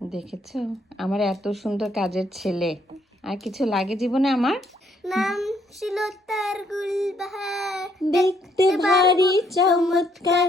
দেখেছ? আমার এত সুন্দর কাজের ছেলে। আর কিছু লাগে জীবনে আমার? নাম ছিল তার গুলবাহার দেখতে ভারী চমৎকার।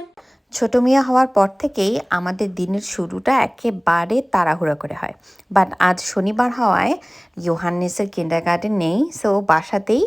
ছোট মিয়া হওয়ার পর থেকেই আমাদের দিনের শুরুটা একেবারে তাড়াহুড়ো করে হয়। বাট আজ শনিবার হওয়ায় ইয়োহান্নেসের কিন্ডার গার্ডেন নেই সো বাসাতেই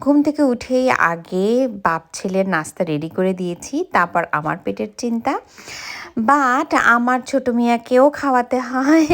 ঘুম থেকে উঠেই আগে বাপ ছেলের নাস্তা রেডি করে দিয়েছি তারপর আমার পেটের চিন্তা। বাট আমার ছোট মিয়াকেও খাওয়াতে হয়।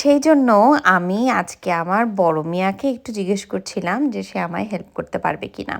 সেই জন্য আমি আজকে আমার বড় মিয়াকে একটু জিজ্ঞেস করছিলাম যে সে আমায় হেল্প করতে পারবে কি না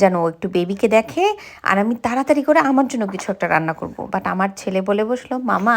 যেন ও একটু বেবিকে দেখে আর আমি তাড়াতাড়ি করে আমার জন্য কিছু একটা রান্না করব। বাট আমার ছেলে বলে বসল মামা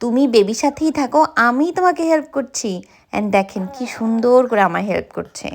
তুমি বেবির সাথেই থাকো আমি তোমাকে হেল্প করছি। অ্যান্ড দেখেন কি সুন্দর করে আমায় হেল্প করছে।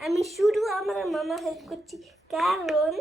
আমি শুধু আমার মামা হেল্প করছি কারণ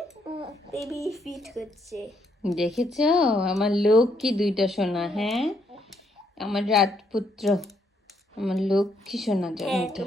বেবি ফিট হচ্ছে দেখেছ? আমার লক্ষ্মী দুইটা সোনা হ্যাঁ? আমার রাজপুত্র আমার লক্ষ্মী সোনা হ্যাঁ জনটা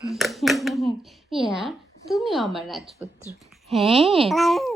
ইয়া তুমিও আমার রাজপুত্র। হ্যাঁ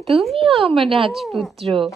তুমিও আমার রাজপুত্র।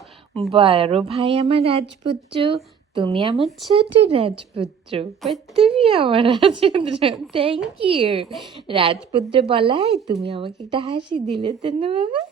বড় ভাই আমার রাজপুত্র তুমি আমার ছোট রাজপুত্র। তুমি আমার রাজপুত্র। থ্যাংক ইউ রাজপুত্র বলাই তুমি আমাকে একটা হাসি দিলে তো না বাবা।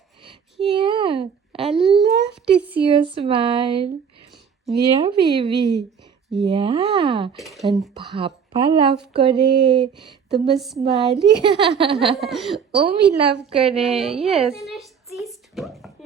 Yeah. Your smile yeah baby yeah and papa love করে তোমার স্মাইলি ওমি লাভ করে yes Finish.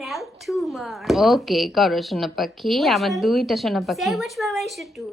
Now two more. Okay করো সোনা পাখি আমার দুইটা সোনা পাখি Say which one I should do.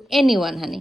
One honey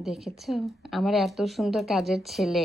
দেখেছ আমার এত সুন্দর কাজের ছেলে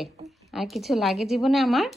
আর কিছু লাগে জীবনে আমার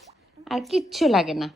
আর কিচ্ছু লাগে না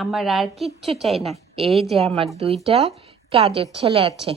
আমার আর কিচ্ছু চাই না। এই যে আমার দুইটা কাজের ছেলে আছে।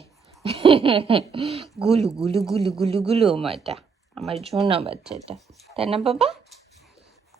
গুলু গুলু গুলু গুলু গুলু ময়টা আমার ঝুনা বাচ্চাটা। তাই না বাবা?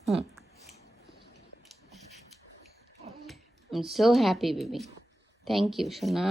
হুম। So happy baby thank you সোনা।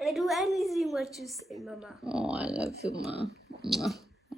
I do anything what you say, Mama. Oh, I love you, Ma.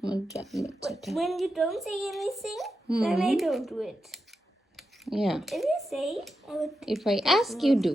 A giant বাচ্চাটা When you don't say anything, hmm. then I don't do it. Yeah. If you say, I would. If I ask, you do.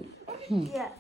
hmm. Yeah.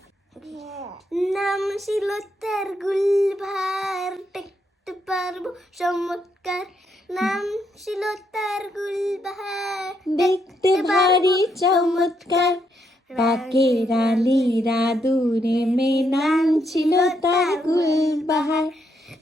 নাম ছিল তার গুলভার দেখতে পারব চমৎকার নাম ছিল তার গুলবাহার দেখতে ভারী চমৎকার পাকে রালি রাদুরে মে নাম ছিল তার গুলবাহার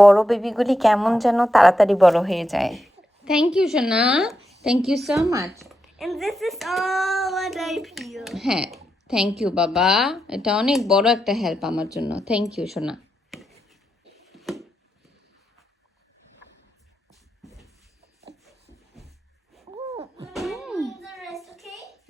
বড় বেবিগুলি কেমন যেন তাড়াতাড়ি বড় হয়ে যায়। থ্যাংক ইউ সোনা thank you so much And this is all what I feel. হ্যাঁ থ্যাংক ইউ বাবা। এটা অনেক বড় একটা হেল্প আমার জন্য। থ্যাংক ইউ সোনা?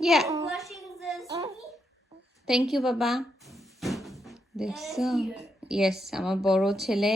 Yeah Washing this. Thank you বাবা। দেখছ ইয়েস আমার বড় ছেলে।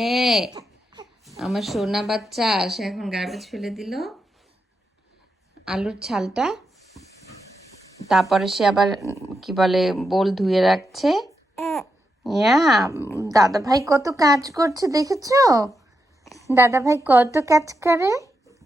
আমার সোনা বাচ্চা, সে এখন গার্বেজ ফেলে দিল। আলুর ছালটা। তারপরে সে আবার, কি বলে, বোল ধুয়ে রাখছে। ইয়া দাদা ভাই কত কাজ করছে দেখেছ? দাদা ভাই কত কাজ করে,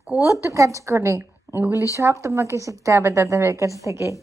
কত কাজ করে। ওগুলি সব তোমাকে শিখতে হবে দাদা ভাইয়ের কাছ থেকে।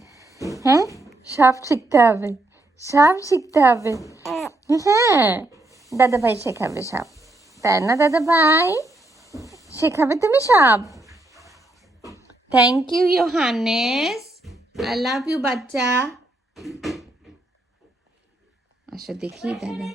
হ্যাঁ? সব শিখতে হবে। সব শিখতে হবে। হ্যাঁ দাদা ভাই শেখাবে সব। তাই না দাদা ভাই শেখাবে তুমি সব? থ্যাংক ইউ ইউহানেস আই লাভ ইউ বাচ্চা। আসো দেখি দাদা।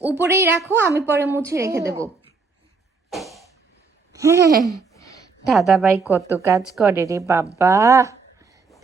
উপরেই রাখো আমি পরে মুছে রেখে দেব। হ্যাঁ দাদা ভাই কত কাজ করে রে বাবা।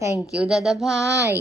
থ্যাংক ইউ দাদা ভাই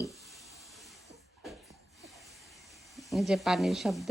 যে পানির শব্দ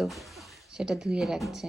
সেটা ধুয়ে রাখছে।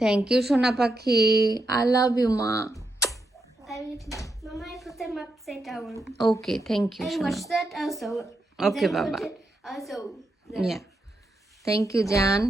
থ্যাংক ইউ সোনা পাখি। আই লাভ ইউ মা। ওকে থ্যাংক ইউ ওকে বাবা ইয়া থ্যাংক ইউ জান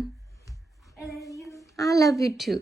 আই লাভ ইউ টু